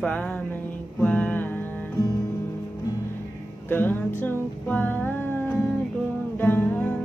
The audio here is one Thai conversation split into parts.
ฟ้าไม่กว้างเกินทุกฟ้าดวงดา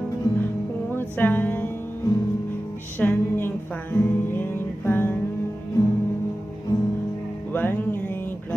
วหัวใจ ฉันยังฝันยังฝันหวังให้ไกล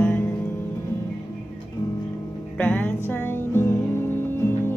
แต่ใจนี้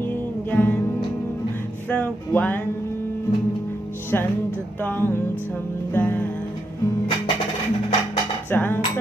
ยืนยันสักวัน ฉันจะต้องทำได้จาก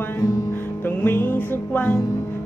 วัน ต้องมีสักวัน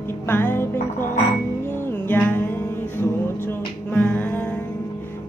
ที่ไปเป็นคนยิ่งใหญ่ สู่จุดหมาย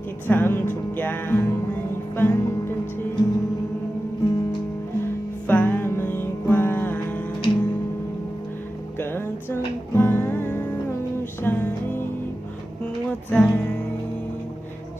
ที่ทำทุกอย่างให้ฝันเป็นจริงฟ้าไม่กว้างเกินจนความใช้หัวใจ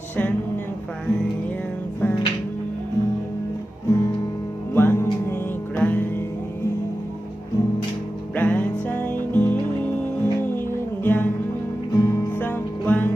ฉันยังฝัน ยันสักวัน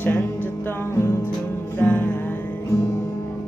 ฉันจะต้องทำได้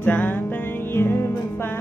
จะไปยืนบนฟ้า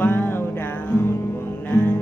ว้าวดาวดวงนั้น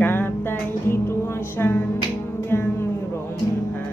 กราบใดที่ตัวฉันยังไมีลมหา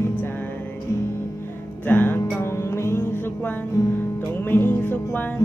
ยใจ จะต้องมีสักวัน ต้องมีสักวัน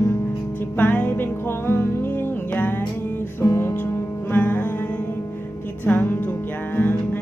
ที่ไปเป็นคนนี้ yang